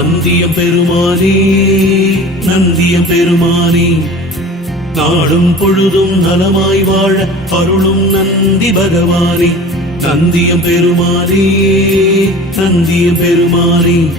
நந்தியம் பெருமானே நந்திய பெருமானே நாடும் பொழுதும் நலமாய் வாழ அருளும் நந்தி பகவானே. நந்திய பெருமானே நந்திய பெருமானே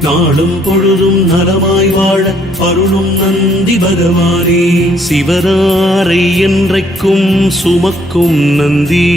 நாளும் பொழுதும் நலமாய் வாழ அருளும் நந்தி பகவானே. சிவராரை என்றைக்கும் சுமக்கும் நந்தி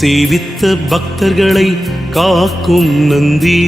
சேவித்த பக்தர்களை காக்கும் நந்தி.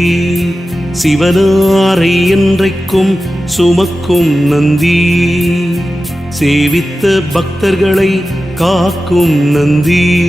சிவனாரை என்றைக்கும் சுமக்கும் நந்தி. சேவித்த பக்தர்களை காக்கும் நந்தி.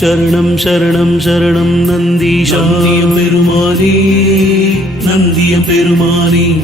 சரணம் சரணம் சரணம் நந்தி. சாந்தியம் பெருமானே நந்தியம் பெருமானே.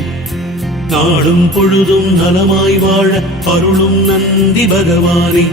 நாடும் பொழுதும் நலமாய் வாழ அருளும் நந்தி பகவானே.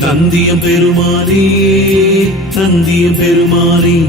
நந்தியம் பெருமானே நந்தியம் பெருமானே.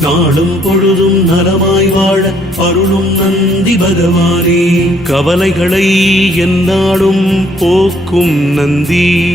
நாளும் பொழுதும் நலமாய் வாழ அருளும் நந்தி பகவானே. கவலைகளை எந்நாளும் போக்கும் நந்தி.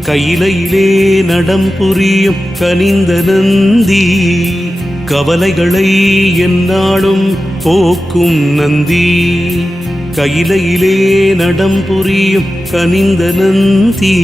கையிலையிலே நடம் புரியும் கனிந்த நந்தி. கவலைகளை எந்நாளும் போக்கும் நந்தி. கையிலையிலே நடம் புரியும் கனிந்த நந்தி.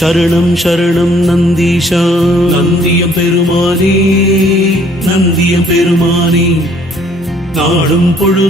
சரணம் சரணம் நந்தீஷா நந்திய பெருமானே நந்திய பெருமானே. நாடும் பொழுது